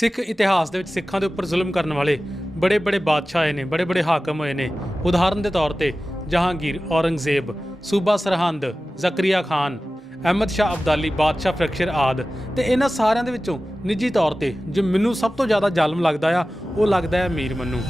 ਸਿੱਖ ਇਤਿਹਾਸ ਦੇ ਵਿੱਚ ਸਿੱਖਾਂ ਦੇ ਉੱਪਰ ਜ਼ੁਲਮ ਕਰਨ ਵਾਲੇ ਬੜੇ ਬੜੇ ਬਾਦਸ਼ਾਹ ਆਏ ਨੇ ਬੜੇ ਬੜੇ ਹਾਕਮ ਹੋਏ ਨੇ। ਉਦਾਹਰਨ ਦੇ ਤੌਰ ਤੇ ਜਹਾਂਗੀਰ ਔਰੰਗਜ਼ੇਬ, ਸੂਬਾ ਸਰਹੰਦ, ਜ਼ਕਰੀਆ ਖਾਨ, ਅਹਿਮਦ ਸ਼ਾਹ ਅਬਦਾਲੀ, ਬਾਦਸ਼ਾਹ ਫਰਕਸ਼ਰ ਆਦ ਤੇ ਇਹਨਾਂ ਸਾਰਿਆਂ ਦੇ ਵਿੱਚੋਂ ਨਿੱਜੀ ਤੌਰ ਤੇ ਜੋ ਮੈਨੂੰ ਸਭ ਤੋਂ ਜ਼ਿਆਦਾ ਜ਼ਾਲਮ ਲੱਗਦਾ ਆ, ਉਹ ਲੱਗਦਾ ਹੈ ਮੀਰ ਮੰਨੂ।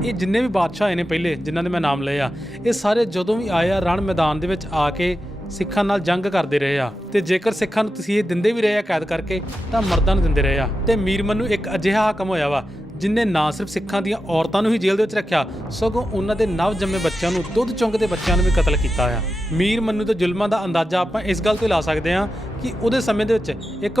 ਇਹ ਜਿੰਨੇ ਵੀ ਬਾਦਸ਼ਾਹ ਆਏ ਨੇ ਪਹਿਲੇ, ਜਿਨ੍ਹਾਂ ਦੇ ਮੈਂ ਨਾਮ ਲਏ ਆ, ਇਹ ਸਾਰੇ ਜਦੋਂ ਵੀ ਆਏ ਆ, ਰਣ ਮੈਦਾਨ ਦੇ ਵਿੱਚ ਆ ਕੇ ਸਿੱਖਾਂ ਨਾਲ ਜੰਗ ਕਰਦੇ ਰਹੇ ਆ। ਤੇ ਜੇਕਰ ਸਿੱਖਾਂ ਨੂੰ ਤੁਸੀਂ ਇਹ ਦਿੰਦੇ ਵੀ ਰਹੇ ਆ ਕੈਦ ਕਰਕੇ, ਤਾਂ ਮਰਦਾਂ ਨੂੰ ਦਿੰਦੇ ਰਹੇ ਆ। ਤੇ ਮੀਰ ਮੰਨੂ ਇੱਕ ਅਜਿਹਾ ਹਾਕਮ ਹੋਇਆ ਵਾ ਜਿਨਨੇ ਨਾ ਸਿਰਫ ਸਿੱਖਾਂ ਦੀਆਂ ਔਰਤਾਂ ਨੂੰ ਹੀ ਜੇਲ੍ਹ ਦੇ ਵਿੱਚ ਰੱਖਿਆ, ਸਗੋਂ ਉਹਨਾਂ ਦੇ ਨਵ ਜੰਮੇ ਬੱਚਿਆਂ ਨੂੰ, ਦੁੱਧ ਚੁੰਗ ਦੇ ਬੱਚਿਆਂ ਨੂੰ ਵੀ ਕਤਲ ਕੀਤਾ ਆ। ਮੀਰ ਮੰਨੂ ਦੇ ਜ਼ੁਲਮਾਂ ਦਾ ਅੰਦਾਜ਼ਾ ਆਪਾਂ ਇਸ ਗੱਲ ਤੋਂ ਲਾ ਸਕਦੇ ਆ ਕਿ ਉਹਦੇ ਸਮੇਂ ਦੇ ਵਿੱਚ ਇੱਕ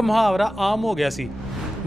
ਮੁਹਾਵਰਾ ਆਮ ਹੋ ਗਿਆ ਸੀ।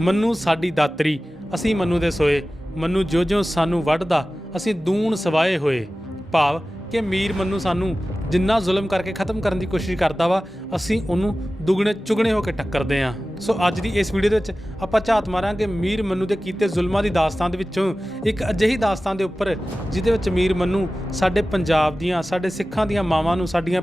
ਮੰਨੂ ਸਾਡੀ ਦਾਤਰੀ, ਅਸੀਂ ਮੰਨੂ ਦੇ ਸੋਏ। ਮੰਨੂ ਜਿਉਂ ਜਿਉਂ ਸਾਨੂੰ ਵੱਢਦਾ, ਅਸੀਂ ਦੂਣ ਸਵਾਏ ਹੋਏ। ਭਾਵ ਕਿ ਮੀਰ ਮੰਨੂ ਸਾਨੂੰ ਜਿੰਨਾ ਜ਼ੁਲਮ ਕਰਕੇ ਖਤਮ ਕਰਨ ਦੀ ਕੋਸ਼ਿਸ਼ ਕਰਦਾ ਵਾ, ਅਸੀਂ ਉਹਨੂੰ ਦੁਗਣੇ ਚੁਗਣੇ ਹੋ ਕੇ ਟੱਕਰਦੇ ਆ। ਸੋ ਅੱਜ ਦੀ ਇਸ ਵੀਡੀਓ ਦੇ ਵਿੱਚ ਆਪਾਂ ਝਾਤ ਮਾਰਾਂਗੇ ਮੀਰ ਮੰਨੂ ਦੇ ਕੀਤੇ ਜ਼ੁਲਮਾਂ ਦੀ ਦਾਸਤਾਨ ਦੇ ਵਿੱਚੋਂ ਇੱਕ ਅਜਿਹੀ ਦਾਸਤਾਨ ਦੇ ਉੱਪਰ, ਜਿਹਦੇ ਵਿੱਚ ਮੀਰ ਮੰਨੂ ਸਾਡੇ ਪੰਜਾਬ ਦੀਆਂ, ਸਾਡੇ ਸਿੱਖਾਂ ਦੀਆਂ ਮਾਵਾਂ ਨੂੰ, ਸਾਡੀਆਂ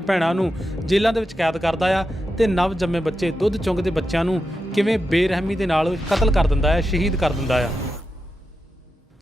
ਭੈਣਾਂ ਨੂੰ ਜੇਲ੍ਹਾਂ ਦੇ ਵਿੱਚ ਕੈਦ ਕਰਦਾ ਆ ਤੇ ਨਵ ਜੰਮੇ ਬੱਚੇ, ਦੁੱਧ ਚੁੰਗਦੇ ਬੱਚਿਆਂ ਨੂੰ ਕਿਵੇਂ ਬੇਰਹਿਮੀ ਦੇ ਨਾਲ ਕਤਲ ਕਰ ਦਿੰਦਾ ਹੈ ਸ਼ਹੀਦ ਕਰ ਦਿੰਦਾ ਆ।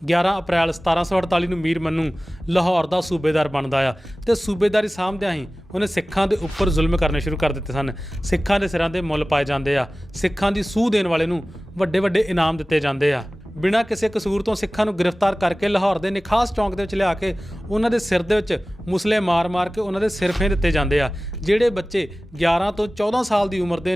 11 ਅਪ੍ਰੈਲ 1748 ਨੂੰ ਮੀਰ ਮੰਨੂ ਲਾਹੌਰ ਦਾ ਸੂਬੇਦਾਰ ਬਣਦਾ ਆ ਤੇ ਸੂਬੇਦਾਰੀ ਸਾਂਭਦਿਆਂ ਹੀ ਉਹਨੇ ਸਿੱਖਾਂ ਦੇ ਉੱਪਰ ਜ਼ੁਲਮ ਕਰਨੇ ਸ਼ੁਰੂ ਕਰ ਦਿੱਤੇ ਸਨ। ਸਿੱਖਾਂ ਦੇ ਸਿਰਾਂ ਦੇ ਮੁੱਲ ਪਾਏ ਜਾਂਦੇ ਆ। ਸਿੱਖਾਂ ਦੀ ਸੂਹ ਦੇਣ ਵਾਲੇ ਨੂੰ ਵੱਡੇ ਵੱਡੇ ਇਨਾਮ ਦਿੱਤੇ ਜਾਂਦੇ ਆ। ਬਿਨਾਂ ਕਿਸੇ ਕਸੂਰ ਤੋਂ ਸਿੱਖਾਂ ਨੂੰ ਗ੍ਰਿਫਤਾਰ ਕਰਕੇ ਲਾਹੌਰ ਦੇ ਨਿਖਾਸ ਚੌਂਕ ਦੇ ਵਿੱਚ ਲਿਆ ਕੇ ਉਹਨਾਂ ਦੇ ਸਿਰ ਦੇ ਵਿੱਚ ਮੁਸਲੇ ਮਾਰ-ਮਾਰ ਕੇ ਉਹਨਾਂ ਦੇ ਸਿਰ ਫੇਂ ਦਿੱਤੇ ਜਾਂਦੇ ਆ। ਜਿਹੜੇ ਬੱਚੇ 11 ਤੋਂ 14 ਸਾਲ ਦੀ ਉਮਰ ਦੇ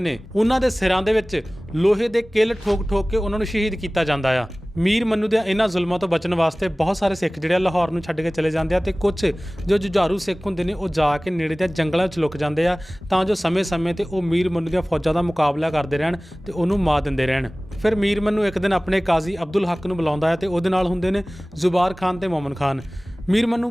ਨੇ, ਉਹਨਾਂ ਦੇ ਸਿਰਾਂ ਦੇ ਵਿੱਚ ਲੋਹੇ ਦੇ ਕਿੱਲ ਠੋਕ-ਠੋਕ ਕੇ ਉਹਨਾਂ ਨੂੰ ਸ਼ਹੀਦ ਕੀਤਾ ਜਾਂਦਾ ਆ। ਮੀਰ ਮੰਨੂ ਦੇ ਇਹਨਾਂ ਜ਼ੁਲਮਾਂ ਤੋਂ ਬਚਣ ਵਾਸਤੇ ਬਹੁਤ ਸਾਰੇ ਸਿੱਖ ਜਿਹੜੇ ਆ ਲਾਹੌਰ ਨੂੰ ਛੱਡ ਕੇ ਚਲੇ ਜਾਂਦੇ ਆ ਤੇ ਕੁਝ ਜੋ ਜੁਝਾਰੂ ਸਿੱਖ ਹੁੰਦੇ ਨੇ ਉਹ ਜਾ ਕੇ ਨੇੜੇ ਦੇ ਜੰਗਲਾਂ 'ਚ ਲੁਕ ਜਾਂਦੇ ਆ, ਤਾਂ ਜੋ ਸਮੇਂ-ਸਮੇਂ ਤੇ ਉਹ ਮੀਰ ਮੰਨੂ ਦੀਆਂ ਫੌਜਾਂ ਦਾ ਮੁਕਾਬਲਾ ਕਰਦੇ ਰਹਿਣ ਤੇ ਉਹਨੂੰ ਮਾਰ ਦਿੰਦੇ ਰਹਿਣ। ਫਿਰ ਮੀਰ ਮੰਨੂ ਇੱਕ ਦਿਨ ਆਪਣੇ ਕਾਜ਼ੀ ਅਬਦੁਲ ਹੱਕ ਨੂੰ ਬੁਲਾਉਂਦਾ ਹੈ ਤੇ ਉਹਦੇ ਨਾਲ ਹੁੰਦੇ ਨੇ ਜ਼ੁਬਾਰ ਖਾਨ ਤੇ ਮੋਮਨ ਖਾਨ। ਮੀਰ ਮੰਨੂ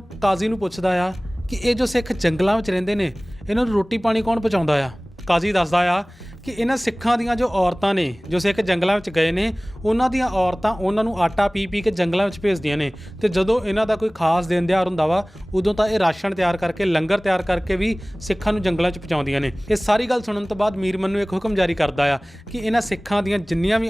ਕਾਜ਼ੀ ਨੂੰ ਪੁੱਛਦਾ ਆ ਕਿ ਇਹ ਜੋ ਸਿੱਖ ਜੰਗਲਾਂ ਵਿੱਚ ਰਹਿੰਦੇ ਨੇ, ਇਹਨਾਂ ਨੂੰ ਰੋਟੀ ਪਾਣੀ ਕੌਣ ਪਹੁੰਚਾਉਂਦਾ ਆ? ਕਾਜ਼ੀ ਦੱਸਦਾ ਆ ਕਿ ਇਹਨਾਂ ਸਿੱਖਾਂ ਦੀਆਂ ਜੋ ਔਰਤਾਂ ਨੇ, ਜੋ ਸਿੱਖ ਜੰਗਲਾਂ ਵਿੱਚ ਗਏ ਨੇ, ਉਹਨਾਂ ਦੀਆਂ ਔਰਤਾਂ ਉਹਨਾਂ ਨੂੰ ਆਟਾ ਪੀ ਪੀ ਕੇ ਜੰਗਲਾਂ ਵਿੱਚ ਭੇਜਦੀਆਂ ਨੇ। ਤੇ ਜਦੋਂ ਇਹਨਾਂ ਦਾ ਕੋਈ ਖਾਸ ਦਿਨ ਦਿਹਾੜ ਹੁੰਦਾ ਵਾ, ਉਦੋਂ ਤਾਂ ਇਹ ਰਾਸ਼ਨ ਤਿਆਰ ਕਰਕੇ, ਲੰਗਰ ਤਿਆਰ ਕਰਕੇ ਵੀ ਸਿੱਖਾਂ ਨੂੰ ਜੰਗਲਾਂ 'ਚ ਪਹੁੰਚਾਉਂਦੀਆਂ ਨੇ। ਇਹ ਸਾਰੀ ਗੱਲ ਸੁਣਨ ਤੋਂ ਬਾਅਦ ਮੀਰ ਮੰਨੂ ਇੱਕ ਹੁਕਮ ਜਾਰੀ ਕਰਦਾ ਆ ਕਿ ਇਹਨਾਂ ਸਿੱਖਾਂ ਦੀਆਂ ਜਿੰਨੀਆਂ ਵੀ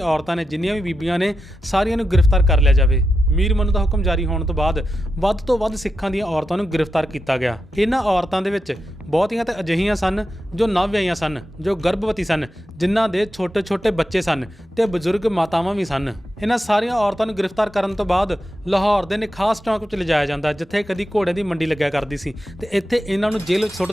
ਔਰਤਾਂ ਨੇ, ਜਿੰਨੀਆਂ ਵੀ ਬੀਬੀਆਂ ਨੇ, ਸਾਰੀਆਂ ਨੂੰ ਗ੍ਰਿਫਤਾਰ ਕਰ ਲਿਆ ਜਾਵੇ। ਮੀਰ ਮਨੂ ਦਾ ਹੁਕਮ ਜਾਰੀ ਹੋਣ ਤੋਂ ਬਾਅਦ ਵੱਧ ਤੋਂ ਵੱਧ ਸਿੱਖਾਂ ਦੀਆਂ ਔਰਤਾਂ ਨੂੰ ਗ੍ਰਿਫਤਾਰ ਕੀਤਾ ਗਿਆ। ਇਹਨਾਂ ਔਰਤਾਂ ਦੇ ਵਿੱਚ ਬਹੁਤੀਆਂ ਤਾਂ ਅਜਿਹੀਆਂ ਸਨ ਜੋ ਨਵਿਆਈਆਂ ਸਨ, ਜੋ ਗਰਭਵਤੀ ਸਨ, ਜਿਨ੍ਹਾਂ ਦੇ ਛੋਟੇ-ਛੋਟੇ ਬੱਚੇ ਸਨ ਤੇ ਬਜ਼ੁਰਗ ਮਾਤਾਵਾਂ ਵੀ ਸਨ। ਇਹਨਾਂ ਸਾਰੀਆਂ ਔਰਤਾਂ ਨੂੰ ਗ੍ਰਿਫਤਾਰ ਕਰਨ ਤੋਂ ਬਾਅਦ ਲਾਹੌਰ ਦੇ ਨਿਖਾਸ ਚੌਂਕ ਵਿੱਚ ਲਿਜਾਇਆ ਜਾਂਦਾ, ਜਿੱਥੇ ਕਦੀ ਘੋੜਿਆਂ ਦੀ ਮੰਡੀ ਲੱਗਿਆ ਕਰਦੀ ਸੀ ਤੇ ਇੱਥੇ ਇਹਨਾਂ ਨੂੰ ਜੇਲ੍ਹ ਵਿੱਚ ਸੁੱਟ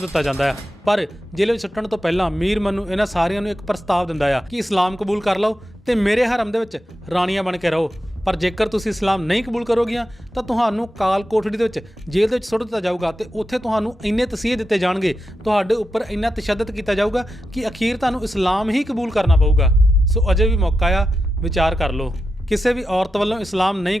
ਦਿੱਤਾ ਜਾਂਦਾ ਹੈ ਪਰ ਜੇਲ੍ਹ ਵਿੱਚ ਸੁੱਟਣ ਤੋਂ ਪਹਿਲਾਂ ਮੀਰ ਮਨੂ ਇਹਨਾਂ ਸਾਰਿਆਂ ਨੂੰ ਇੱਕ ਪ੍ਰਸਤਾਵ ਦਿੰਦਾ ਆ ਕਿ ਇਸਲਾਮ ਕਬੂਲ ਕਰ ਲਓ ਤੇ ਮੇਰੇ ਹਰਮ ਦੇ ਵਿੱਚ ਰਾਣੀਆਂ ਬਣ ਕੇ ਰਹੋ। ਪਰ ਜੇਕਰ ਤੁਸੀਂ ਇਸਲਾਮ ਨਹੀਂ ਕਬੂਲ ਕਰੋਗੀਆਂ, ਤਾਂ ਤੁਹਾਨੂੰ ਕਾਲ ਕੋਠੜੀ ਦੇ ਵਿੱਚ ਜੇਲ੍ਹ ਦੇ ਵਿੱਚ ਸੁੱਟ ਦਿੱਤਾ ਜਾਊਗਾ ਤੇ ਉੱਥੇ ਤੁਹਾਨੂੰ ਇੰਨੇ ਤਸੀਹੇ ਦਿੱਤੇ ਜਾਣਗੇ, ਤੁਹਾਡੇ ਉੱਪਰ ਇੰਨਾ ਤਸ਼ੱਦਦ ਕੀਤਾ ਜਾਊਗਾ ਕਿ ਅਖੀਰ ਤੁਹਾਨੂੰ ਇਸਲਾਮ ਹੀ ਕਬੂਲ ਕਰਨਾ ਪਊਗਾ। ਸੋ ਅਜੇ ਵੀ ਮੌਕਾ ਆ, ਵਿਚਾਰ ਕਰ ਲਓ। ਕਿਸੇ ਵੀ ਔਰਤ ਵੱਲੋਂ ਇਸਲਾਮ ਨਹੀਂ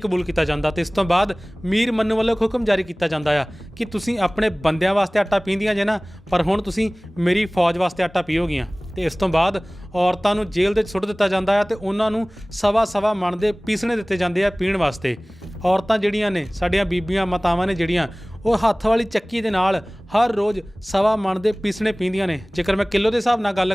ਕਬੂਲ ਕੀਤਾ ਜਾਂਦਾ ਤੇ ਇਸ ਤੋਂ ਬਾਅਦ ਮੀਰ ਮੰਨੂ ਵੱਲੋਂ ਇੱਕ ਹੁਕਮ ਜਾਰੀ ਕੀਤਾ ਜਾਂਦਾ ਆ ਕਿ ਤੁਸੀਂ ਆਪਣੇ ਬੰਦਿਆਂ ਵਾਸਤੇ ਆਟਾ ਪੀਂਦੀਆਂ ਜੇ ਨਾ, ਪਰ ਹੁਣ ਤੁਸੀਂ ਮੇਰੀ ਫੌਜ ਵਾਸਤੇ ਆਟਾ ਪੀਓਗੀਆਂ। ਤੇ ਇਸ ਤੋਂ ਬਾਅਦ ਔਰਤਾਂ ਨੂੰ ਜੇਲ੍ਹ ਦੇ ਵਿੱਚ ਸੁੱਟ ਦਿੱਤਾ ਜਾਂਦਾ ਹੈ ਤੇ ਉਹਨਾਂ ਨੂੰ ਸਵਾ ਸਵਾ ਮਣ ਦੇ ਪੀਸਣੇ ਦਿੱਤੇ ਜਾਂਦੇ ਆ ਪੀਣ ਵਾਸਤੇ। ਔਰਤਾਂ ਜਿਹੜੀਆਂ ਨੇ, ਸਾਡੀਆਂ ਬੀਬੀਆਂ, ਮਾਤਾਵਾਂ ਨੇ ਜਿਹੜੀਆਂ, ਉਹ ਹੱਥ ਵਾਲੀ ਚੱਕੀ ਦੇ ਨਾਲ ਹਰ ਰੋਜ਼ ਸਵਾ ਮਣ ਦੇ ਪੀਸਣੇ ਪੀਂਦੀਆਂ ਨੇ। ਜੇਕਰ ਮੈਂ ਕਿਲੋ ਦੇ ਹਿਸਾਬ ਨਾਲ ਗੱਲ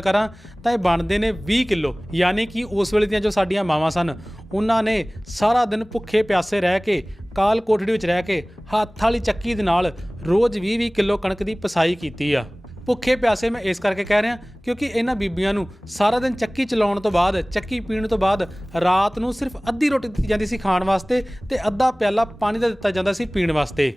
ਕਰਾਂ, ਤਾਂ ਇਹ ਬਣਦੇ ਨੇ 20 ਕਿਲੋ। ਯਾਨੀ ਕਿ ਉਸ ਵੇਲੇ ਦੀਆਂ ਜੋ ਸਾਡੀਆਂ ਮਾਵਾਂ ਸਨ, ਉਹਨਾਂ ਨੇ ਸਾਰਾ ਦਿਨ ਭੁੱਖੇ ਪਿਆਸੇ ਰਹਿ ਕੇ, ਕਾਲ ਕੋਠੜੀ ਵਿੱਚ ਰਹਿ ਕੇ, ਹੱਥ ਵਾਲੀ ਚੱਕੀ ਦੇ ਨਾਲ ਰੋਜ਼ 20-20 ਕਿਲੋ ਕਣਕ ਦੀ ਪਸਾਈ ਕੀਤੀ ਆ। ਭੁੱਖੇ ਪਿਆਸੇ ਮੈਂ ਇਸ ਕਰਕੇ ਕਹਿ ਰਿਹਾ ਕਿਉਂਕਿ ਇਹਨਾਂ ਬੀਬੀਆਂ ਨੂੰ ਸਾਰਾ ਦਿਨ ਚੱਕੀ ਚਲਾਉਣ ਤੋਂ ਬਾਅਦ, ਚੱਕੀ ਪੀਣ ਤੋਂ ਬਾਅਦ ਰਾਤ ਨੂੰ ਸਿਰਫ ਅੱਧੀ ਰੋਟੀ ਦਿੱਤੀ ਜਾਂਦੀ ਸੀ ਖਾਣ ਵਾਸਤੇ ਤੇ ਅੱਧਾ ਪਿਆਲਾ ਪਾਣੀ ਦਾ ਦਿੱਤਾ ਜਾਂਦਾ ਸੀ ਪੀਣ ਵਾਸਤੇ।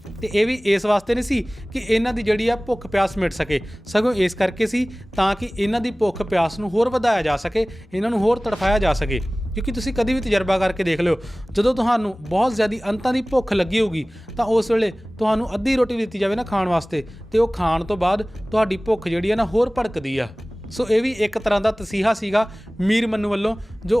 ਤੇ ਇਹ ਵੀ ਇਸ ਵਾਸਤੇ ਨਹੀਂ ਸੀ ਕਿ ਇਹਨਾਂ ਦੀ ਜਿਹੜੀ ਆ ਭੁੱਖ ਪਿਆਸ ਮਿਟ ਸਕੇ। ਸਗੋਂ ਇਸ ਕਰਕੇ ਸੀ ਤਾਂ ਕਿ ਇਹਨਾਂ ਦੀ ਭੁੱਖ ਪਿਆਸ ਨੂੰ ਹੋਰ ਵਧਾਇਆ ਜਾ ਸਕੇ, ਇਹਨਾਂ ਨੂੰ ਹੋਰ ਤੜਫਾਇਆ ਜਾ ਸਕੇ। ਕਿਉਂਕਿ ਤੁਸੀਂ ਕਦੀ ਵੀ ਤਜਰਬਾ ਕਰਕੇ ਦੇਖ ਲਿਓ, ਜਦੋਂ ਤੁਹਾਨੂੰ ਬਹੁਤ ਜ਼ਿਆਦੀ ਅੰਤਾਂ ਦੀ ਭੁੱਖ ਲੱਗੀ ਹੋਊਗੀ, ਤਾਂ ਉਸ ਵੇਲੇ ਤੁਹਾਨੂੰ ਅੱਧੀ ਰੋਟੀ ਦਿੱਤੀ ਜਾਵੇ ਨਾ ਖਾਣ ਵਾਸਤੇ ਤੇ ਉਹ ਖਾਣ ਤੋਂ ਬਾਅਦ ਤੁਹਾਡੀ ਭੁੱਖ ਜਿਹੜੀ ਆ ਨਾ ਹੋਰ ਭੜਕਦੀ ਆ। ਸੋ ਇਹ ਵੀ ਇੱਕ ਤਰ੍ਹਾਂ ਦਾ ਤਸੀਹਾ ਸੀਗਾ ਮੀਰ ਮੰਨੂ ਵੱਲੋਂ, ਜੋ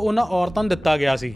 ਉਹਨਾਂ ਔਰਤਾਂ ਨੂੰ ਦਿੱਤਾ ਗਿਆ ਸੀ।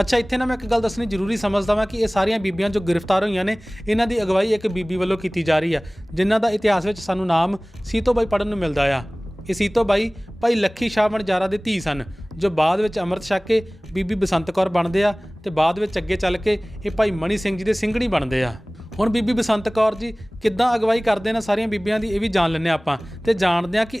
ਅੱਛਾ, ਇੱਥੇ ਨਾ ਮੈਂ ਇੱਕ ਗੱਲ ਦੱਸਣੀ ਜ਼ਰੂਰੀ ਸਮਝਦਾ ਵਾਂ ਕਿ ਇਹ ਸਾਰੀਆਂ ਬੀਬੀਆਂ ਜੋ ਗ੍ਰਿਫਤਾਰ ਹੋਈਆਂ ਨੇ, ਇਹਨਾਂ ਦੀ ਅਗਵਾਈ ਇੱਕ ਬੀਬੀ ਵੱਲੋਂ ਕੀਤੀ ਜਾ ਰਹੀ ਆ, ਜਿਨ੍ਹਾਂ ਦਾ ਇਤਿਹਾਸ ਵਿੱਚ ਸਾਨੂੰ ਨਾਮ ਸੀਤੋ ਬਾਈ ਪੜਨ ਨੂੰ ਮਿਲਦਾ ਆ। ਇਹ ਸੀਤੋ ਬਾਈ ਭਾਈ ਲੱਖੀ ਸ਼ਾਹ ਮਣਜਾਰਾ ਦੇ ਧੀ ਸਨ, ਜੋ ਬਾਅਦ ਵਿੱਚ ਅੰਮ੍ਰਿਤ ਛਕ ਕੇ ਬੀਬੀ ਬਸੰਤ ਕੌਰ ਬਣਦੇ ਆ ਤੇ ਬਾਅਦ ਵਿੱਚ ਅੱਗੇ ਚੱਲ ਕੇ ਇਹ ਭਾਈ ਮਣੀ ਸਿੰਘ ਜੀ ਦੇ ਸਿੰਘਣੀ ਬਣਦੇ ਆ। ਹੁਣ ਬੀਬੀ ਬਸੰਤ ਕੌਰ ਜੀ, ਕਿੱਦਾਂ ਅਗਵਾਈ ਕਰਦੇ ਨੇ ਸਾਰੀਆਂ ਬੀਬੀਆਂ ਦੀ, ਇਹ ਵੀ ਜਾਣ ਲੈਂਦੇ ਹਾਂ ਆਪਾਂ। ਤੇ ਜਾਣਦੇ ਹਾਂ ਕਿ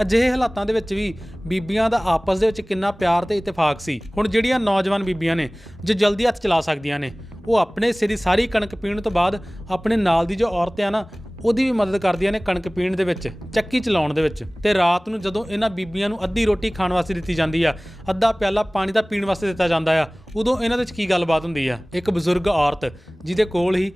ਅਜਿਹੇ ਹਾਲਾਤਾਂ ਦੇ ਵਿੱਚ ਵੀ ਬੀਬੀਆਂ ਦਾ ਆਪਸ ਦੇ ਵਿੱਚ ਕਿੰਨਾ ਪਿਆਰ ਤੇ ਇਤਫਾਕ ਸੀ। ਹੁਣ ਜਿਹੜੀਆਂ ਨੌਜਵਾਨ ਬੀਬੀਆਂ ਨੇ, ਜੋ ਜਲਦੀ ਹੱਥ ਚਲਾ ਸਕਦੀਆਂ ਨੇ, ਉਹ ਆਪਣੇ ਹਿੱਸੇ ਦੀ ਸਾਰੀ ਕਣਕ ਪੀਣ ਤੋਂ ਬਾਅਦ ਆਪਣੇ ਨਾਲ ਦੀ ਜੋ ਔਰਤ ਆ ਨਾ ਉਹਦੀ ਵੀ ਮਦਦ ਕਰਦੀਆਂ ਨੇ ਕਣਕ ਪੀਣ ਦੇ ਵਿੱਚ, ਚੱਕੀ ਚਲਾਉਣ ਦੇ ਵਿੱਚ। ਤੇ ਰਾਤ ਨੂੰ ਜਦੋਂ ਇਹਨਾਂ ਬੀਬੀਆਂ ਨੂੰ ਅੱਧੀ ਰੋਟੀ ਖਾਣ ਵਾਸਤੇ ਦਿੱਤੀ ਜਾਂਦੀ ਆ, ਅੱਧਾ ਪਿਆਲਾ ਪਾਣੀ ਦਾ ਪੀਣ ਵਾਸਤੇ ਦਿੱਤਾ ਜਾਂਦਾ ਆ, ਉਦੋਂ ਇਹਨਾਂ ਦੇ ਵਿੱਚ ਕੀ ਗੱਲਬਾਤ ਹੁੰਦੀ ਆ? ਇੱਕ ਬਜ਼ੁਰਗ ਔਰਤ, ਜਿਹਦੇ ਕੋਲ ਹੀ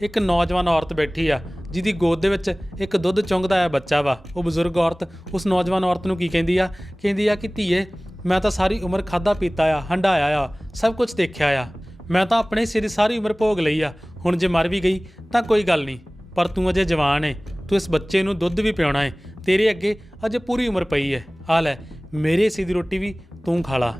ਇੱਕ ਨੌਜਵਾਨ ਔਰਤ ਬੈਠੀ ਆ, ਜਿਹਦੀ ਗੋਦ ਦੇ ਵਿੱਚ ਇੱਕ ਦੁੱਧ ਚੁੰਗਦਾ ਆ ਬੱਚਾ ਵਾ। ਉਹ ਬਜ਼ੁਰਗ ਔਰਤ ਉਸ ਨੌਜਵਾਨ ਔਰਤ ਨੂੰ ਕੀ ਕਹਿੰਦੀ ਆ? ਕਹਿੰਦੀ ਆ ਕਿ ਧੀਏ, ਮੈਂ ਤਾਂ ਸਾਰੀ ਉਮਰ ਖਾਦਾ ਪੀਤਾ ਆ ਹੰਡਾਇਆ ਆ, ਸਭ ਕੁਝ ਦੇਖਿਆ ਆ। ਮੈਂ ਤਾਂ ਆਪਣੇ ਸਿਰ ਸਾਰੀ ਉਮਰ ਭੋਗ ਲਈ ਆ, ਹੁਣ ਜੇ ਮਰ ਵੀ ਗਈ ਤਾਂ ਕੋਈ ਗੱਲ ਨਹੀਂ। ਪਰ ਤੂੰ ਅਜੇ ਜਵਾਨ ਏ। ਤੂੰ ਇਸ ਬੱਚੇ ਨੂੰ ਦੁੱਧ ਵੀ ਪਿਆਉਣਾ ਏ। ਤੇਰੇ ਅੱਗੇ ਅਜੇ ਪੂਰੀ ਉਮਰ ਪਈ ਏ। ਆ ਲੈ, ਮੇਰੇ ਹਿੱਸੇ ਦੀ ਰੋਟੀ ਵੀ ਤੂੰ ਖਾ ਲਾ।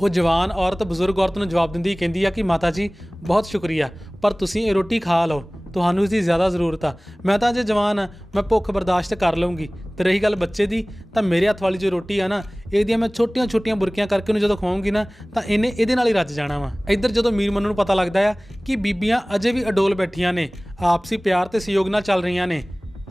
ਉਹ ਜਵਾਨ ਔਰਤ, ਬਜ਼ੁਰਗ ਔਰਤ ਨੂੰ ਜਵਾਬ ਦਿੰਦੀ ਕਹਿੰਦੀ ਆ ਕਿ ਮਾਤਾ ਜੀ ਬਹੁਤ ਸ਼ੁਕਰੀਆ, ਪਰ ਤੁਸੀਂ ਇਹ ਰੋਟੀ ਖਾ ਲਓ, ਤੁਹਾਨੂੰ ਇਸ ਦੀ ਜ਼ਿਆਦਾ ਜ਼ਰੂਰਤ ਆ। ਮੈਂ ਤਾਂ ਜੇ ਜਵਾਨ ਆ, ਮੈਂ ਭੁੱਖ ਬਰਦਾਸ਼ਤ ਕਰ ਲਵਾਂਗੀ ਤੇ ਰਹੀ ਗੱਲ ਬੱਚੇ ਦੀ, ਤਾਂ ਮੇਰੇ ਹੱਥ ਵਾਲੀ ਜੋ ਰੋਟੀ ਆ ਨਾ, ਇਹਦੀਆਂ ਮੈਂ ਛੋਟੀਆਂ-ਛੋਟੀਆਂ ਬੁਰਕੀਆਂ ਕਰਕੇ ਉਹਨੂੰ ਜਦੋਂ ਖਵਾਉਂਗੀ ਨਾ, ਤਾਂ ਇਹਨੇ ਇਹਦੇ ਨਾਲ ਹੀ ਰੱਜ ਜਾਣਾ ਵਾ। ਇੱਧਰ ਜਦੋਂ ਮੀਰ ਮਨੂ ਨੂੰ ਪਤਾ ਲੱਗਦਾ ਆ ਕਿ ਬੀਬੀਆਂ ਅਜੇ ਵੀ ਅਡੋਲ ਬੈਠੀਆਂ ਨੇ, ਆਪਸੀ ਪਿਆਰ ਤੇ ਸਹਿਯੋਗ ਨਾਲ ਚੱਲ ਰਹੀਆਂ ਨੇ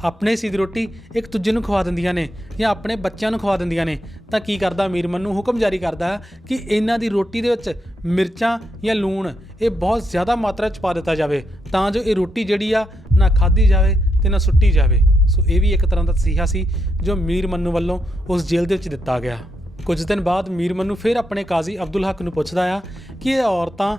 ਆਪਣੇ ਸੀ ਦੀ ਰੋਟੀ ਇੱਕ ਦੂਜੇ ਨੂੰ ਖਵਾ ਦਿੰਦੀਆਂ ਨੇ ਜਾਂ ਆਪਣੇ ਬੱਚਿਆਂ ਨੂੰ ਖਵਾ ਦਿੰਦੀਆਂ ਨੇ। ਤਾਂ ਕੀ ਕਰਦਾ ਅਮੀਰ ਮੰਨੂ? ਹੁਕਮ ਜਾਰੀ ਕਰਦਾ ਹੈ ਕਿ ਇਹਨਾਂ ਦੀ ਰੋਟੀ ਦੇ ਵਿੱਚ ਮਿਰਚਾਂ ਜਾਂ ਲੂਣ ਇਹ ਬਹੁਤ ਜ਼ਿਆਦਾ ਮਾਤਰਾ ਚ ਪਾ ਦਿੱਤਾ ਜਾਵੇ। ਤਾਂ ਜੋ ਇਹ ਰੋਟੀ ਜਿਹੜੀ ਆ ਨਾ ਖਾਧੀ ਜਾਵੇ ਤੇ ਨਾ ਸੁੱਟੀ ਜਾਵੇ। ਸੋ ਇਹ ਵੀ ਇੱਕ ਤਰ੍ਹਾਂ ਦਾ ਤਸੀਹਾ ਸੀ ਜੋ ਮੀਰ ਮੰਨੂ ਵੱਲੋਂ ਉਸ ਜੇਲ੍ਹ ਦੇ ਵਿੱਚ ਦਿੱਤਾ ਗਿਆ। ਕੁਝ ਦਿਨ ਬਾਅਦ ਮੀਰ ਮੰਨੂ ਫਿਰ ਆਪਣੇ ਕਾਜ਼ੀ ਅਬਦੁਲ ਹਕ ਨੂੰ ਪੁੱਛਦਾ ਆ ਕਿ ਇਹ ਔਰਤਾਂ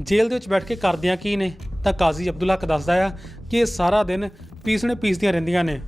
ਜੇਲ੍ਹ ਦੇ ਵਿੱਚ ਬੈਠ ਕੇ ਕਰਦੀਆਂ ਕੀ ਨੇ? ਤਾਂ ਕਾਜ਼ੀ ਅਬਦੁਲ ਹਕ ਦੱਸਦਾ ਆ ਕਿ ਇਹ ਸਾਰਾ ਦਿਨ ਪੀਸਣੇ ਪੀਸਦੀਆਂ ਰਹਿੰਦੀਆਂ ਨੇ।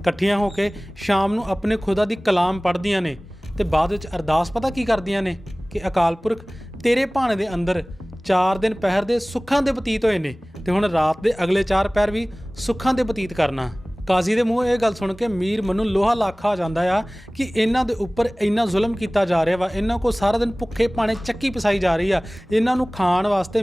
ਇਕੱਠੀਆਂ ਹੋ ਕੇ ਸ਼ਾਮ ਨੂੰ ਆਪਣੇ ਖੁਦਾ ਦੀ ਕਲਾਮ ਪੜ੍ਹਦੀਆਂ ਨੇ ਤੇ ਬਾਅਦ ਵਿੱਚ ਅਰਦਾਸ ਪਤਾ ਕੀ ਕਰਦੀਆਂ ਨੇ ਕਿ ਅਕਾਲ ਪੁਰਖ ਤੇਰੇ ਭਾਣੇ ਦੇ ਅੰਦਰ 4 ਦਿਨ ਪਹਿਰ ਦੇ ਸੁੱਖਾਂ ਦੇ ਬਤੀਤ ਹੋਏ ਨੇ ਤੇ ਹੁਣ ਰਾਤ ਦੇ ਅਗਲੇ 4 ਪਹਿਰ ਵੀ ਸੁੱਖਾਂ ਦੇ ਬਤੀਤ ਕਰਨਾ। ਕਾਜ਼ੀ ਦੇ ਮੂੰਹ ਇਹ ਗੱਲ ਸੁਣ ਕੇ ਮੀਰ ਮਨੂੰ ਲੋਹਾ ਲਾਖਾ ਹੋ ਜਾਂਦਾ ਆ ਕਿ ਇਹਨਾਂ ਦੇ ਉੱਪਰ ਇੰਨਾ ਜ਼ੁਲਮ ਕੀਤਾ ਜਾ ਰਿਹਾ ਵਾ, ਇਹਨਾਂ ਕੋ ਸਾਰਾ ਦਿਨ ਭੁੱਖੇ ਪਾਣੇ ਚੱਕੀ ਪਸਾਈ ਜਾ ਰਹੀ ਆ। ਇਹਨਾਂ ਨੂੰ ਖਾਣ ਵਾਸਤੇ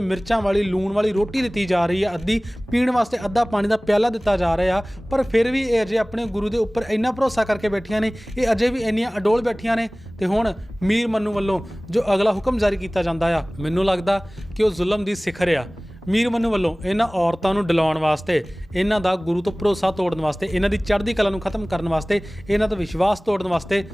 ਮਿਰਚਾਂ ਵਾਲੀ, ਲੂਣ ਵਾਲੀ ਰੋਟੀ ਦਿੱਤੀ ਜਾ ਰਹੀ ਆ, ਅੱਧੀ ਪੀਣ ਵਾਸਤੇ ਅੱਧਾ ਪਾਣੀ ਦਾ ਪਿਆਲਾ ਦਿੱਤਾ ਜਾ ਰਿਹਾ ਪਰ ਫਿਰ ਵੀ ਇਹ ਅਜੇ ਆਪਣੇ ਗੁਰੂ ਦੇ ਉੱਪਰ ਇੰਨਾ ਭਰੋਸਾ ਕਰਕੇ ਬੈਠੀਆਂ ਨੇ, ਇਹ ਅਜੇ ਵੀ ਇੰਨੀਆਂ ਅਡੋਲ ਬੈਠੀਆਂ ਨੇ। ਤੇ ਹੁਣ ਮੀਰ ਮੰਨੂ ਵੱਲੋਂ ਜੋ ਅਗਲਾ ਹੁਕਮ ਜਾਰੀ ਕੀਤਾ ਜਾਂਦਾ ਆ, ਮੈਨੂੰ ਲੱਗਦਾ ਕਿ ਉਹ ਜ਼ੁਲਮ ਦੀ ਸਿਖਰ ਆ। ਮੀਰ ਮੰਨੂ ਵੱਲੋਂ ਇਹਨਾਂ ਔਰਤਾਂ ਨੂੰ ਡਲਾਉਣ ਵਾਸਤੇ, ਇਹਨਾਂ ਦਾ ਗੁਰੂ ਤੋਂ ਭਰੋਸਾ ਤੋੜਨ ਵਾਸਤੇ, ਇਹਨਾਂ ਦੀ ਚੜ੍ਹਦੀ ਕਲਾ ਨੂੰ ਖਤਮ ਕਰਨ ਵਾਸਤੇ, ਇਹਨਾਂ ਦਾ ਵਿਸ਼ਵਾਸ ਤੋੜਨ ਵਾਸਤੇ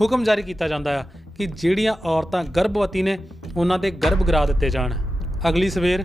ਹੁਕਮ ਜਾਰੀ ਕੀਤਾ ਜਾਂਦਾ ਆ ਕਿ ਜਿਹੜੀਆਂ ਔਰਤਾਂ ਗਰਭਵਤੀ ਨੇ, ਉਹਨਾਂ ਦੇ ਗਰਭ ਗਰਾ ਦਿੱਤੇ ਜਾਣ। ਅਗਲੀ ਸਵੇਰ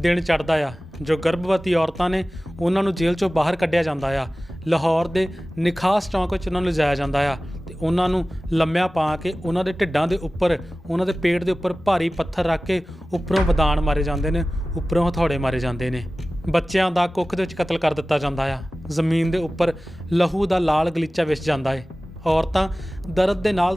ਦਿਨ ਚੜ੍ਹਦਾ ਆ, ਜੋ ਗਰਭਵਤੀ ਔਰਤਾਂ ਨੇ, ਉਹਨਾਂ ਨੂੰ ਜੇਲ੍ਹ ਚੋਂ ਬਾਹਰ ਕੱਢਿਆ ਜਾਂਦਾ ਆ। ਲਾਹੌਰ ਦੇ ਨਿਖਾਸ ਚੌਂਕ ਵਿੱਚ ਉਹਨਾਂ ਨੂੰ ਲਿਜਾਇਆ ਜਾਂਦਾ ਆ। ਉਹਨਾਂ ਨੂੰ ਲੰਮਿਆਂ ਪਾ ਕੇ ਉਹਨਾਂ ਦੇ ਢਿੱਡਾਂ ਦੇ ਉੱਪਰ, ਉਹਨਾਂ ਦੇ ਪੇਟ ਦੇ ਉੱਪਰ ਭਾਰੀ ਪੱਥਰ ਰੱਖ ਕੇ ਉੱਪਰੋਂ ਵਦਾਨ ਮਾਰੇ ਜਾਂਦੇ ਨੇ, ਉੱਪਰੋਂ ਹਥੌੜੇ ਮਾਰੇ ਜਾਂਦੇ ਨੇ। ਬੱਚਿਆਂ ਦਾ ਕੁੱਖ ਦੇ ਵਿੱਚ ਕਤਲ ਕਰ ਦਿੱਤਾ ਜਾਂਦਾ ਆ। ਜ਼ਮੀਨ ਦੇ ਉੱਪਰ ਲਹੂ ਦਾ ਲਾਲ ਗਲੀਚਾ ਵਿਛ ਜਾਂਦਾ ਏ। ਔਰਤਾਂ ਦਰਦ ਦੇ ਨਾਲ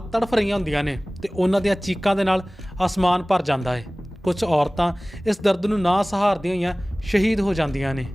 ਤੜਫ ਰਹੀਆਂ ਹੁੰਦੀਆਂ ਨੇ ਤੇ ਉਹਨਾਂ ਦੀਆਂ ਚੀਕਾਂ ਦੇ ਨਾਲ ਅਸਮਾਨ ਭਰ ਜਾਂਦਾ ਏ। ਕੁਝ ਔਰਤਾਂ ਇਸ ਦਰਦ ਨੂੰ ਨਾ ਸਹਾਰਦੀਆਂ ਹੋਈਆਂ ਸ਼ਹੀਦ ਹੋ ਜਾਂਦੀਆਂ ਨੇ।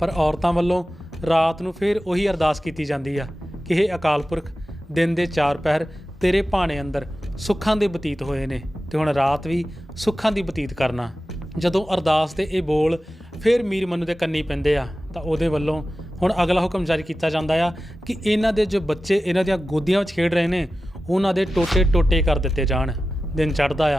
ਪਰ ਔਰਤਾਂ ਵੱਲੋਂ ਰਾਤ ਨੂੰ ਫਿਰ ਉਹੀ ਅਰਦਾਸ ਕੀਤੀ ਜਾਂਦੀ ਆ ਕਿ ਇਹ ਅਕਾਲ ਪੁਰਖ ਦਿਨ ਦੇ ਚਾਰ ਪਹਿਰ ਤੇਰੇ ਭਾਣੇ ਅੰਦਰ ਸੁੱਖਾਂ ਦੇ ਬਤੀਤ ਹੋਏ ਨੇ ਤੇ ਹੁਣ ਰਾਤ ਵੀ ਸੁੱਖਾਂ ਦੀ ਬਤੀਤ ਕਰਨਾ। ਜਦੋਂ ਅਰਦਾਸ ਦੇ ਇਹ ਬੋਲ ਫਿਰ ਮੀਰ ਮਨੂ ਦੇ ਕੰਨੀ ਪੈਂਦੇ ਆ, ਤਾਂ ਉਹਦੇ ਵੱਲੋਂ ਹੁਣ ਅਗਲਾ ਹੁਕਮ ਜਾਰੀ ਕੀਤਾ ਜਾਂਦਾ ਆ ਕਿ ਇਹਨਾਂ ਦੇ ਜੋ ਬੱਚੇ, ਇਹਨਾਂ ਦੀਆਂ ਗੋਦੀਆਂ ਵਿੱਚ ਖੇਡ ਰਹੇ ਨੇ, ਉਹਨਾਂ ਦੇ ਟੋਟੇ ਟੋਟੇ ਕਰ ਦਿੱਤੇ ਜਾਣ। ਦਿਨ ਚੜ੍ਹਦਾ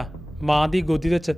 ਆ, ਮਾਂ ਦੀ ਗੋਦੀ ਵਿੱਚ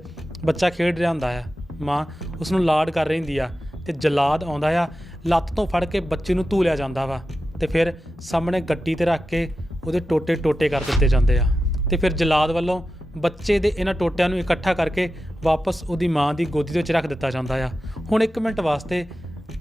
ਬੱਚਾ ਖੇਡ ਰਿਹਾ ਹੁੰਦਾ ਆ। ਮਾਂ ਉਸ ਨੂੰ ਲਾਡ ਕਰ ਰਹੀ ਹੁੰਦੀ ਆ ਤੇ ਜਲਾਦ ਆਉਂਦਾ ਆ, ਲੱਤ ਤੋਂ ਫੜ ਕੇ ਬੱਚੇ ਨੂੰ ਧੂਲਿਆ ਜਾਂਦਾ ਵਾ। ਤੇ ਫਿਰ ਸਾਹਮਣੇ ਗੱਡੀ ਤੇ ਰੱਖ ਕੇ ਉਹਦੇ ਟੋਟੇ ਟੋਟੇ ਕਰ ਦਿੱਤੇ ਜਾਂਦੇ ਆ। ਤੇ ਫਿਰ ਜਲਾਦ ਵੱਲੋਂ ਬੱਚੇ ਦੇ ਇਹਨਾਂ ਟੋਟਿਆਂ ਨੂੰ ਇਕੱਠਾ ਕਰਕੇ ਵਾਪਸ ਉਹਦੀ ਮਾਂ ਦੀ ਗੋਦੀ ਦੇ ਵਿੱਚ ਰੱਖ ਦਿੱਤਾ ਜਾਂਦਾ ਆ। ਹੁਣ 1 ਮਿੰਟ ਵਾਸਤੇ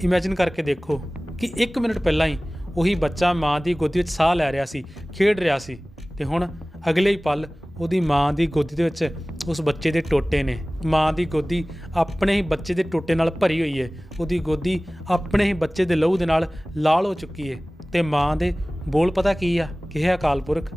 ਇਮੇਜਿਨ ਕਰਕੇ ਦੇਖੋ ਕਿ 1 ਮਿੰਟ ਪਹਿਲਾਂ ਹੀ ਉਹੀ ਬੱਚਾ ਮਾਂ ਦੀ ਗੋਦੀ ਵਿੱਚ ਸਾਹ ਲੈ ਰਿਹਾ ਸੀ, ਖੇਡ ਰਿਹਾ ਸੀ ਤੇ ਹੁਣ ਅਗਲੇ ਹੀ ਪਲ ਉਹਦੀ ਮਾਂ ਦੀ ਗੋਦੀ ਦੇ ਵਿੱਚ ਉਸ ਬੱਚੇ ਦੇ ਟੋਟੇ ਨੇ। ਮਾਂ ਦੀ ਗੋਦੀ ਆਪਣੇ ਹੀ ਬੱਚੇ ਦੇ ਟੋਟੇ ਨਾਲ ਭਰੀ ਹੋਈ ਹੈ ਉਹਦੀ ਗੋਦੀ ਆਪਣੇ ਹੀ ਬੱਚੇ ਦੇ ਲਹੂ ਦੇ ਨਾਲ ਲਾਲ ਹੋ ਚੁੱਕੀ ਹੈ ਤੇ ਮਾਂ ਦੇ ਬੋਲ ਪਤਾ ਕੀ ਆ? ਕਿ ਅਕਾਲ ਪੁਰਖ?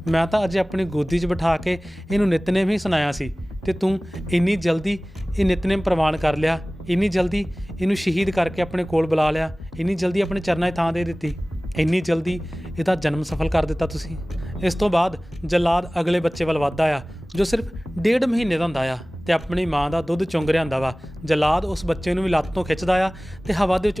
ਮੈਂ ਤਾਂ ਅਜੇ ਆਪਣੀ ਗੋਦੀ 'ਚ ਬਿਠਾ ਕੇ ਇਹਨੂੰ ਨਿਤਨੇਮ ਹੀ ਸੁਣਾਇਆ ਸੀ ਤੇ ਤੂੰ ਇੰਨੀ ਜਲਦੀ ਇਹ ਨਿਤਨੇਮ ਪ੍ਰਵਾਨ ਕਰ ਲਿਆ, ਇੰਨੀ ਜਲਦੀ ਇਹਨੂੰ ਸ਼ਹੀਦ ਕਰਕੇ ਆਪਣੇ ਕੋਲ ਬੁਲਾ ਲਿਆ, ਇੰਨੀ ਜਲਦੀ ਆਪਣੇ ਚਰਨਾਂ 'ਚ ਥਾਂ ਦੇ ਦਿੱਤੀ, ਇੰਨੀ ਜਲਦੀ ਇਹਦਾ ਜਨਮ ਸਫਲ ਕਰ ਦਿੱਤਾ ਤੁਸੀਂ। ਇਸ ਤੋਂ ਬਾਅਦ ਜਲਾਦ ਅਗਲੇ ਬੱਚੇ ਵੱਲ ਵੱਧਦਾ ਆ, ਜੋ ਸਿਰਫ ਡੇਢ ਮਹੀਨੇ ਦਾ ਹੁੰਦਾ ਆ। ਤੇ ਆਪਣੀ ਮਾਂ ਦਾ ਦੁੱਧ ਚੁੰਗ ਰਿਹਾ ਵਾ। ਜਲਾਦ ਉਸ ਬੱਚੇ ਨੂੰ ਵੀ ਲੱਤ ਤੋਂ ਖਿੱਚਦਾ ਆ ਤੇ ਹਵਾ ਦੇ ਵਿੱਚ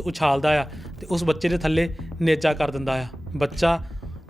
ਉਛਾਲਦਾ ਆ ਤੇ ਉਸ ਬੱਚੇ ਦੇ ਥੱਲੇ ਨੇਜਾ ਕਰ ਦਿੰਦਾ ਆ। ਬੱਚਾ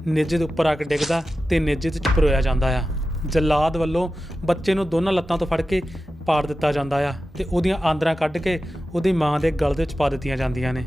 ਨੇਜੇ ਦੇ ਉੱਪਰ ਆ ਕੇ ਡਿੱਗਦਾ ਤੇ ਨੇਜੇ ਤੇ ਚਪਰੋਇਆ ਜਾਂਦਾ ਆ। ਜਲਾਦ ਵੱਲੋਂ ਬੱਚੇ ਨੂੰ ਦੋਨਾਂ ਲੱਤਾਂ ਤੋਂ ਫੜ ਕੇ ਪਾੜ ਦਿੱਤਾ ਜਾਂਦਾ ਆ ਤੇ ਉਹਦੀਆਂ ਆਂਦਰਾਂ ਕੱਢ ਕੇ ਉਹਦੀ ਮਾਂ ਦੇ ਗਲ ਦੇ ਵਿੱਚ ਪਾ ਦਿੱਤੀਆਂ ਜਾਂਦੀਆਂ ਨੇ।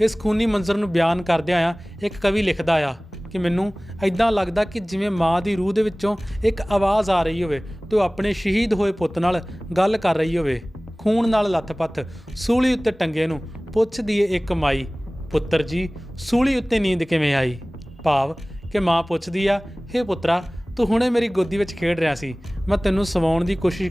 ਇਸ ਖੂਨੀ ਮੰਜ਼ਰ ਨੂੰ ਬਿਆਨ ਕਰਦਿਆਂ ਆ ਇੱਕ ਕਵੀ ਲਿਖਦਾ ਆ ਕਿ ਮੈਨੂੰ ਐਦਾਂ ਲੱਗਦਾ ਕਿ ਜਿਵੇਂ ਮਾਂ ਦੀ ਰੂਹ ਦੇ ਵਿੱਚੋਂ ਇੱਕ ਆਵਾਜ਼ ਆ ਰਹੀ ਹੋਵੇ ਤੇ ਉਹ ਆਪਣੇ ਸ਼ਹੀਦ ਹੋਏ ਪੁੱਤ ਨਾਲ ਗੱਲ ਕਰ ਰਹੀ ਹੋਵੇ। ਖੂਨ ਨਾਲ ਲੱਥ-ਪੱਥ ਸੂਲੀ ਉੱਤੇ ਟੰਗੇ ਨੂੰ ਪੁੱਛਦੀ ਏ ਇੱਕ ਮਾਈ, ਪੁੱਤਰ ਜੀ, ਸੂਲੀ ਉੱਤੇ ਨੀਂਦ ਕਿਵੇਂ ਆਈ? ਭਾਵ ਕਿ ਮਾਂ ਪੁੱਛਦੀ ਆ, ਹੇ ਪੁੱਤਰਾ ਤੂੰ ਹੁਣੇ ਮੇਰੀ ਗੋਦੀ ਵਿੱਚ ਖੇਡ ਰਿਹਾ ਸੀ। ਮੈਂ ਤੈਨੂੰ ਸਵਾਉਣ ਦੀ ਕੋਸ਼ਿਸ਼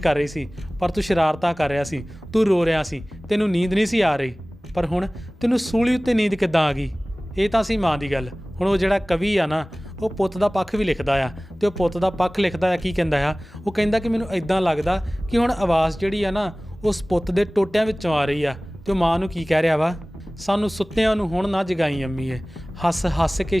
ਕਰ ਰਹੀ ਸੀ, ਪਰ ਤੂੰ ਸ਼ਰਾਰਤਾਂ ਕਰ ਰਿਹਾ ਸੀ। ਤੂੰ ਰੋ ਰਿਹਾ ਸੀ, ਤੈਨੂੰ ਨੀਂਦ ਨਹੀਂ ਸੀ ਆ ਰਹੀ। ਪਰ ਹੁਣ ਤੈਨੂੰ ਸੂਲੀ ਉੱਤੇ ਨੀਂਦ ਕਿੱਦਾਂ ਆ ਗਈ? ਇਹ ਤਾਂ ਸੀ ਮਾਂ ਦੀ ਗੱਲ। ਹੁਣ ਉਹ ਜਿਹੜਾ ਕਵੀ ਆ ਨਾ, ਉਹ ਪੁੱਤ ਦਾ ਪੱਖ ਵੀ ਲਿਖਦਾ ਆ। ਤੇ ਉਹ ਪੁੱਤ ਦਾ ਪੱਖ ਲਿਖਦਾ ਆ, ਕੀ ਕਹਿੰਦਾ ਆ? ਉਹ ਕਹਿੰਦਾ ਕਿ ਮੈਨੂੰ ਇਦਾਂ ਲੱਗਦਾ ਕਿ ਹੁਣ ਆਵਾਜ਼ ਜਿਹੜੀ ਆ ਨਾ, ਉਸ ਪੁੱਤ ਦੇ ਟੋਟਿਆਂ ਵਿੱਚੋਂ ਆ ਰਹੀ ਆ। ਤੇ ਉਹ ਮਾਂ ਨੂੰ ਕੀ ਕਹਿ ਰਿਹਾ ਵਾ? ਸਾਨੂੰ ਸੁੱਤਿਆਂ ਨੂੰ ਹੁਣ ਨਾ ਜਗਾਈ ਅੰਮੀ ਅੰਮੀਏ ਹੱਸ ਹੱਸ ਕੇ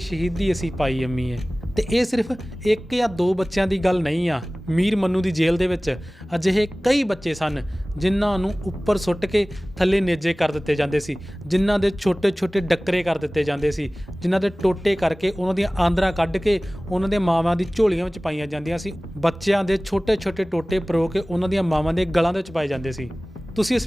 ਸ਼ਹੀਦੀ ਅਸੀਂ ਪਾਈ ਅੰਮੀ ਅੰਮੀਏ ਤੇ ਇਹ ਸਿਰਫ ਇੱਕ ਜਾਂ ਦੋ ਬੱਚਿਆਂ ਦੀ ਗੱਲ ਨਹੀਂ ਆ, ਮੀਰ ਮੰਨੂ ਦੀ ਜੇਲ੍ਹ ਦੇ ਵਿੱਚ। ਅਜਿਹੇ ਕਈ ਬੱਚੇ ਸਨ, ਜਿਨ੍ਹਾਂ ਨੂੰ ਉੱਪਰ ਸੁੱਟ ਕੇ ਥੱਲੇ ਨੇਜੇ ਕਰ ਦਿੱਤੇ ਜਾਂਦੇ ਸੀ, ਜਿਨ੍ਹਾਂ ਦੇ ਛੋਟੇ-ਛੋਟੇ ਡੱਕਰੇ ਕਰ ਦਿੱਤੇ ਜਾਂਦੇ ਸੀ, ਜਿਨ੍ਹਾਂ ਦੇ ਟੋਟੇ ਕਰਕੇ ਉਹਨਾਂ ਦੀਆਂ ਆਂਦਰਾਂ ਕੱਢ ਕੇ ਉਹਨਾਂ ਦੇ ਮਾਵਾਂ ਦੀ ਝੋਲੀਆਂ ਵਿੱਚ ਪਾਈਆਂ ਜਾਂਦੀਆਂ ਸੀ। ਬੱਚਿਆਂ ਦੇ ਛੋਟੇ-ਛੋਟੇ ਟੋਟੇ ਪਰੋ ਕੇ ਉਹਨਾਂ ਦੀਆਂ ਮਾਵਾਂ ਦੇ ਗਲਾਂ ਦੇ ਵਿੱਚ ਪਾਏ ਜਾਂਦੇ ਸੀ। ਤੁਸੀਂ ਇਸ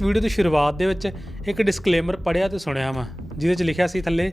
ਵੀਡੀਓ ਦੀ ਸ਼ੁਰੂਆਤ ਦੇ ਵਿੱਚ ਇੱਕ ਡਿਸਕਲੇਮਰ ਪੜਿਆ ਤੇ ਸੁਣਿਆ ਵਾ, ਜਿਹਦੇ 'ਚ ਲਿਖਿਆ ਸੀ ਥੱਲੇ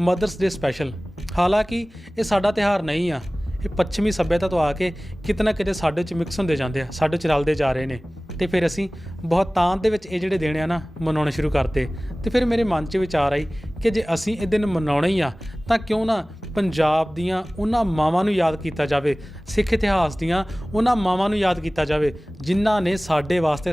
ਮਦਰਸ ਡੇ ਸਪੈਸ਼ਲ ਹਾਲਾਂਕਿ ਇਹ ਸਾਡਾ ਤਿਹਾਰ ਨਹੀਂ ਆ, ਇਹ ਪੱਛਮੀ ਸੱਭਿਅਤਾ ਤੋਂ ਆ ਕੇ ਕਿਤੇ ਨਾ ਕਿਤੇ ਸਾਡੇ 'ਚ ਮਿਕਸ ਹੁੰਦੇ ਜਾਂਦੇ ਆ, ਸਾਡੇ 'ਚ ਰਲਦੇ ਜਾ ਰਹੇ ਨੇ। ਤੇ ਫਿਰ ਅਸੀਂ ਬਹੁਤ ਤਾਂਤ ਦੇ ਵਿੱਚ ਇਹ ਜਿਹੜੇ ਦਿਨ ਆ ਨਾ ਮਨਾਉਣੇ ਸ਼ੁਰੂ ਕਰਤੇ। ਤੇ ਫਿਰ ਮੇਰੇ ਮਨ 'ਚ ਵਿਚਾਰ ਆਈ ਕਿ ਜੇ ਅਸੀਂ ਇਹ ਦਿਨ ਮਨਾਉਣੇ ਹੀ ਆ, ਤਾਂ ਕਿਉਂ ਨਾ ਪੰਜਾਬ ਦੀਆਂ ਉਹਨਾਂ ਮਾਵਾਂ ਨੂੰ ਯਾਦ ਕੀਤਾ ਜਾਵੇ, ਸਿੱਖ ਇਤਿਹਾਸ ਦੀਆਂ ਉਹਨਾਂ ਮਾਵਾਂ ਨੂੰ ਯਾਦ ਕੀਤਾ ਜਾਵੇ, ਜਿਨ੍ਹਾਂ ਨੇ ਸਾਡੇ ਵਾਸਤੇ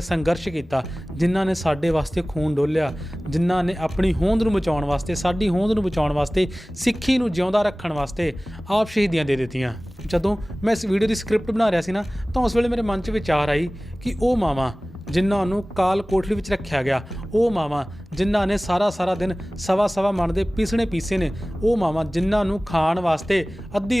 ਸੰਘਰਸ਼ ਕੀਤਾ, ਜਿਨ੍ਹਾਂ ਨੇ ਸਾਡੇ ਵਾਸਤੇ ਖੂਨ ਡੋਲਿਆ, ਜਿਨ੍ਹਾਂ ਨੇ ਆਪਣੀ ਹੋਂਦ ਨੂੰ ਬਚਾਉਣ ਵਾਸਤੇ, ਸਾਡੀ ਹੋਂਦ ਨੂੰ ਬਚਾਉਣ ਵਾਸਤੇ, ਸਿੱਖੀ ਨੂੰ ਜਿਉਂਦਾ ਰੱਖਣ ਵਾਸਤੇ ਆਪ ਸ਼ਹੀਦੀਆਂ ਦੇ ਦਿੱਤੀਆਂ। ਜਦੋਂ ਮੈਂ ਇਸ ਵੀਡੀਓ ਦੀ ਸਕ੍ਰਿਪਟ ਬਣਾ ਰਿਹਾ ਸੀ ਨਾ, ਤਾਂ ਉਸ ਵੇਲੇ ਮੇਰੇ ਮਨ 'ਚ ਵਿਚਾਰ ਆਈ ਕਿ ਉਹ ਮਾਵਾਂ ਜਿਨ੍ਹਾਂ ਨੂੰ ਕਾਲ ਕੋਠੜੀ ਵਿੱਚ ਰੱਖਿਆ ਗਿਆ, ਉਹ ਮਾਵਾਂ ਜਿਨ੍ਹਾਂ ਨੇ ਸਾਰਾ ਸਾਰਾ ਦਿਨ ਸਵਾ ਸਵਾ ਮਣ ਦੇ ਪੀਸਣੇ ਪੀਸੇ ਨੇ, ਉਹ ਮਾਵਾਂ ਜਿਨ੍ਹਾਂ ਨੂੰ ਖਾਣ ਵਾਸਤੇ ਅੱਧੀ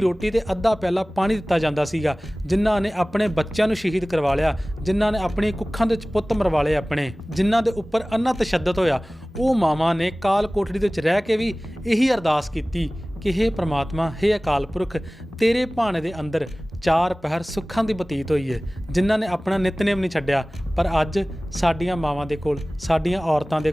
ਰੋਟੀ ਤੇ ਅੱਧਾ ਪਿਆਲਾ ਪਾਣੀ ਦਿੱਤਾ ਜਾਂਦਾ ਸੀਗਾ, ਜਿਨ੍ਹਾਂ ਨੇ ਆਪਣੇ ਬੱਚਿਆਂ ਨੂੰ ਸ਼ਹੀਦ ਕਰਵਾ ਲਿਆ, ਜਿਨ੍ਹਾਂ ਨੇ ਆਪਣੀ ਕੁੱਖਾਂ ਦੇ ਵਿੱਚ ਪੁੱਤ ਮਰਵਾ ਲਏ ਆਪਣੇ, ਜਿਨ੍ਹਾਂ ਦੇ ਉੱਪਰ ਅੰਨਾ ਤਸ਼ੱਦਦ ਹੋਇਆ, ਉਹ ਮਾਵਾਂ ਨੇ ਕਾਲ ਕੋਠੜੀ ਦੇ ਵਿੱਚ ਰਹਿ ਕੇ ਵੀ ਇਹੀ ਅਰਦਾਸ ਕੀਤੀ ਕਿ ਹੇ ਪ੍ਰਮਾਤਮਾ, ਹੇ ਅਕਾਲ ਪੁਰਖ, ਤੇਰੇ ਭਾਣੇ ਦੇ ਅੰਦਰ ਚਾਰ ਪਹਿਰ ਸੁੱਖਾਂ ਦੀ ਬਤੀਤ ਹੋਈ ਹੈ ਜਿਨ੍ਹਾਂ ਨੇ ਆਪਣਾ ਨਿਤਨੇਮ ਨਹੀਂ ਛੱਡਿਆ। ਪਰ ਅੱਜ ਸਾਡੀਆਂ ਮਾਵਾਂ ਦੇ ਕੋਲ, ਸਾਡੀਆਂ ਔਰਤਾਂ ਦੇ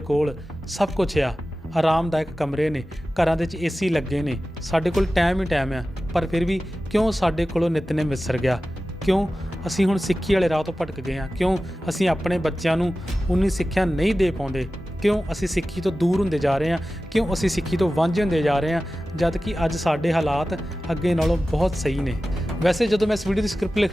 ਕੋਲ ਸਭ ਕੁਝ ਆ। ਆਰਾਮਦਾਇਕ ਕਮਰੇ ਨੇ, ਘਰਾਂ ਦੇ ਵਿੱਚ ਏਸੀ ਲੱਗੇ ਨੇ। ਸਾਡੇ ਕੋਲ ਟਾਈਮ ਹੀ ਟਾਈਮ ਆ, ਪਰ ਫਿਰ ਵੀ ਕਿਉਂ ਸਾਡੇ ਕੋਲੋਂ ਨਿਤਨੇਮ ਵਿਸਰ ਗਿਆ? ਕਿਉਂ ਅਸੀਂ ਹੁਣ ਸਿੱਖੀ ਵਾਲੇ ਰਾਹ ਤੋਂ ਭਟਕ ਗਏ ਹਾਂ? ਕਿਉਂ ਅਸੀਂ ਆਪਣੇ ਬੱਚਿਆਂ ਨੂੰ ਉਨੀ ਸਿੱਖਿਆ ਨਹੀਂ ਦੇ ਪਾਉਂਦੇ? ਕਿਉਂ ਅਸੀਂ ਸਿੱਖੀ ਤੋਂ ਦੂਰ ਹੁੰਦੇ ਜਾ ਰਹੇ ਹਾਂ? ਕਿਉਂ ਅਸੀਂ ਸਿੱਖੀ ਤੋਂ ਵਾਂਝੇ ਹੁੰਦੇ ਜਾ ਰਹੇ ਹਾਂ? ਜਦ ਕਿ ਅੱਜ ਸਾਡੇ ਹਾਲਾਤ ਅੱਗੇ ਨਾਲੋਂ ਬਹੁਤ ਸਹੀ ਨੇ। ਵੈਸੇ ਜਦੋਂ ਮੈਂ ਇਸ ਵੀਡੀਓ ਦੀ ਸਕ੍ਰਿਪਟ ਲਿਖ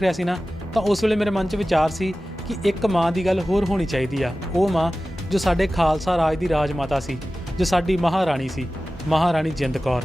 ਰਿਹਾ ਸੀ ਨਾ, ਤਾਂ ਉਸ ਵੇਲੇ ਮੇਰੇ ਮਨ 'ਚ ਵਿਚਾਰ ਸੀ ਕਿ ਇੱਕ ਮਾਂ ਦੀ ਗੱਲ ਹੋਰ ਹੋਣੀ ਚਾਹੀਦੀ ਆ। ਉਹ ਮਾਂ ਜੋ ਸਾਡੇ ਖਾਲਸਾ ਰਾਜ ਦੀ ਰਾਜ ਮਾਤਾ ਸੀ, ਜੋ ਸਾਡੀ ਮਹਾਰਾਣੀ ਸੀ, ਮਹਾਰਾਣੀ ਜਿੰਦ ਕੌਰ।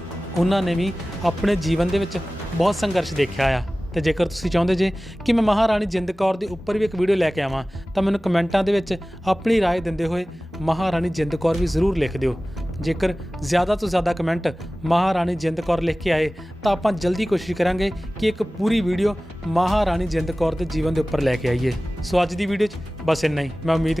ਉਹਨਾਂ ਨੇ ਵੀ ਆਪਣੇ ਜੀਵਨ ਦੇ ਵਿੱਚ ਬਹੁਤ ਸੰਘਰਸ਼ ਦੇਖਿਆ ਆ। ਤੇ ਜੇਕਰ ਤੁਸੀਂ ਚਾਹੁੰਦੇ ਜੇ ਕਿ ਮੈਂ ਮਹਾਰਾਣੀ ਜਿੰਦ ਕੌਰ ਦੇ ਉੱਪਰ ਵੀ ਇੱਕ ਵੀਡੀਓ ਲੈ ਕੇ ਆਵਾਂ ਤਾਂ ਮੈਨੂੰ ਕਮੈਂਟਾਂ ਦੇ ਵਿੱਚ ਆਪਣੀ رائے ਦਿੰਦੇ ਹੋਏ ਮਹਾਰਾਣੀ ਜਿੰਦ ਕੌਰ ਵੀ ਜ਼ਰੂਰ ਲਿਖ ਦਿਓ ਜੇਕਰ ਜ਼ਿਆਦਾ ਤੋਂ ਜ਼ਿਆਦਾ ਕਮੈਂਟ ਮਹਾਰਾਣੀ ਜਿੰਦ ਕੌਰ ਲਿਖ ਕੇ ਆਏ, ਤਾਂ ਆਪਾਂ ਜਲਦੀ ਕੋਸ਼ਿਸ਼ ਕਰਾਂਗੇ ਕਿ ਇੱਕ ਪੂਰੀ ਵੀਡੀਓ ਮਹਾਰਾਣੀ ਜਿੰਦ ਕੌਰ ਦੇ ਜੀਵਨ ਦੇ ਉੱਪਰ ਲੈ ਕੇ ਆਈਏ। ਸੋ ਅੱਜ ਦੀ ਵੀਡੀਓ 'ਚ ਬਸ ਇੰਨਾ ਹੀ। ਮੈਂ ਉਮੀਦ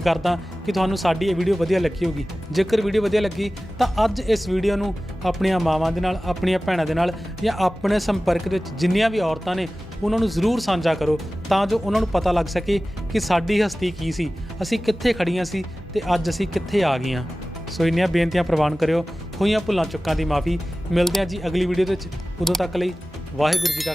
ਕਰਦਾ ਕਿ ਤੁਹਾਨੂੰ ਸਾਡੀ ਇਹ ਵੀਡੀਓ ਵਧੀਆ ਲੱਗੀ ਹੋਗੀ ਜੇਕਰ ਵੀਡੀਓ ਵਧੀਆ ਲੱਗੀ, ਤਾਂ ਅੱਜ ਇਸ ਵੀਡੀਓ ਨੂੰ ਆਪਣੀਆਂ ਮਾਵਾਂ ਦੇ ਨਾਲ, ਆਪਣੀਆਂ ਭੈਣਾਂ ਦੇ ਨਾਲ ਜਾਂ ਆਪਣੇ ਸੰਪਰਕ ਦੇ ਵਿੱਚ ਜਿੰਨੀਆਂ ਵੀ ਔਰਤਾਂ ਨੇ, ਉਹਨਾਂ ਨੂੰ ਜ਼ਰੂਰ ਸਾਂਝਾ ਕਰੋ, ਤਾਂ ਜੋ ਉਹਨਾਂ ਨੂੰ ਪਤਾ ਲੱਗ ਸਕੇ ਕਿ ਸਾਡੀ ਹਸਤੀ ਕੀ ਸੀ, ਅਸੀਂ ਕਿੱਥੇ ਖੜੀਆਂ ਸੀ ਤੇ ਅੱਜ ਅਸੀਂ ਕਿੱਥੇ ਆ ਗਈਆਂ। ਸੋ ਇੰਨੀਆਂ ਬੇਨਤੀਆਂ ਪ੍ਰਵਾਨ ਕਰਿਓ, ਹੋਈਆਂ ਭੁੱਲਾਂ ਚੁੱਕਾਂ ਦੀ ਮਾਫੀ। ਮਿਲਦੇ ਹਾਂ ਜੀ ਅਗਲੀ ਵੀਡੀਓ ਦੇ ਵਿੱਚ। ਉਦੋਂ ਤੱਕ ਲਈ ਵਾਹਿਗੁਰੂ ਜੀ ਕਾ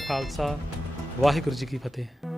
ਖਾਲਸਾ, ਵਾਹਿਗੁਰੂ ਜੀ ਕੀ ਫਤਿਹ।